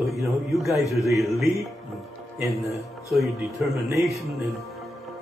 So, you know, you guys are the elite, and, and uh, so your determination and,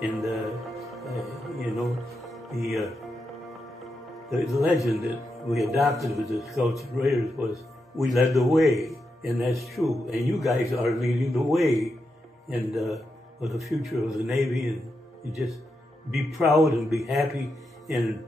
and uh, uh, you know, the, uh, the legend that we adopted with the Scouts and Raiders was we led the way, and that's true. And you guys are leading the way, and for the future of the Navy, and, and just be proud and be happy and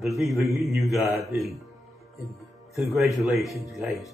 believing in you, God, and, and congratulations, guys.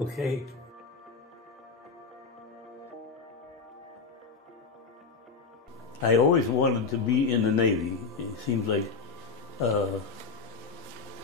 Okay. I always wanted to be in the Navy. It seems like uh,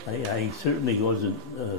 I, I, certainly wasn't uh,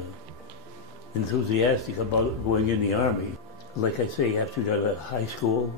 enthusiastic about going in the Army. Like I say, after got out of high school,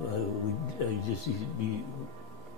uh, we I just be,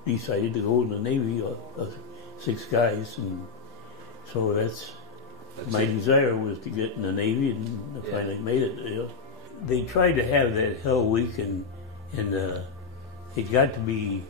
decided to go in the Navy, uh, uh, six guys, and so that's, that's my it. desire was to get in the Navy, and I yeah. finally made it. You know. They tried to have that Hell Week, and and uh, it got to be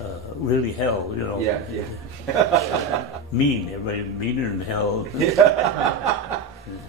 uh, really hell, you know. Yeah, yeah. mean, everybody meaner than hell. Yeah.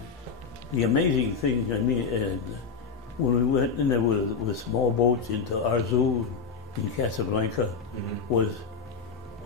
the amazing thing, I mean, uh, when we went in there with, with small boats into Arzul in Casablanca, mm-hmm. was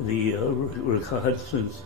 the uh, reconnaissance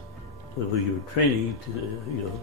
that we were training to, you know,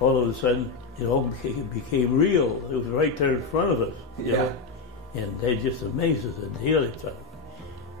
all of a sudden it all became, became real. It was right there in front of us. Yeah. Know? And they just amazed us at daily time.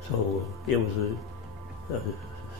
So it was a, a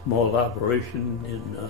small operation and uh,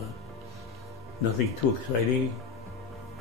nothing too exciting.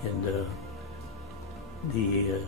And uh, the uh,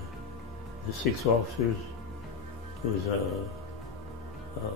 the six officers was uh, uh,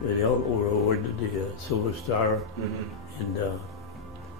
they all were awarded the uh, Silver Star mm-hmm. and uh,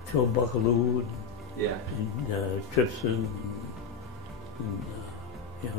Phil Bucklew and, yeah. and uh, Tripson and, and yeah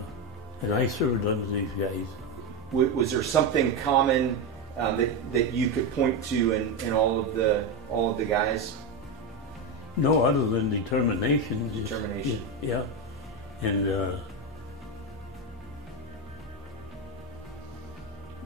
and I served under these guys. Was there something common um, that, that you could point to in, in all of the all of the guys? No, other than determination. Determination. Yeah, and uh,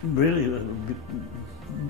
really uh,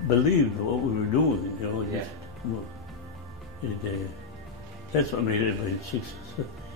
believed what we were doing. You know, yeah. It, uh, that's what made it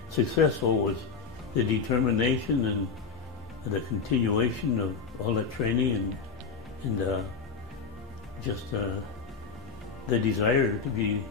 successful was the determination and the continuation of all that training and and uh, just uh, the desire to be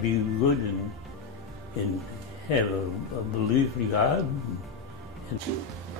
be good and and have a, a belief in God. And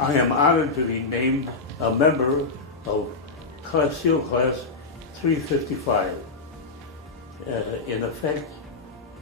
I am honored to be named a member of Class SEAL Class 355. Uh, in effect,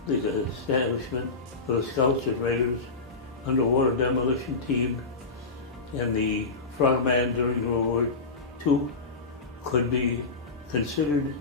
the establishment of the Scouts and Raiders Underwater Demolition Team and the frogman during World War II could be considered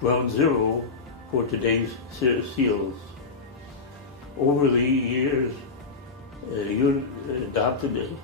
ground zero for today's SEALs. Over the years, uh, you adopted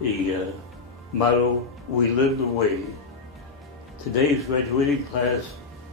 the, uh, motto, we live the way. Today's graduating class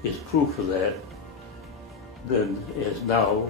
is proof of that. Then, as now,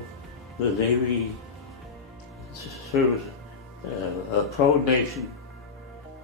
the Navy serves uh, a proud nation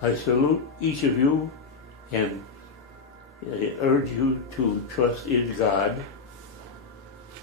I salute each of you and I urge you to trust in God,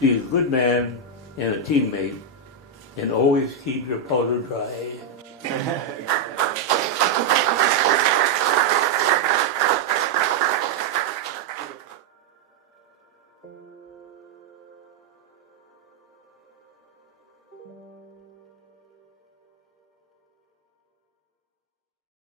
be a good man and a teammate, and always keep your powder dry.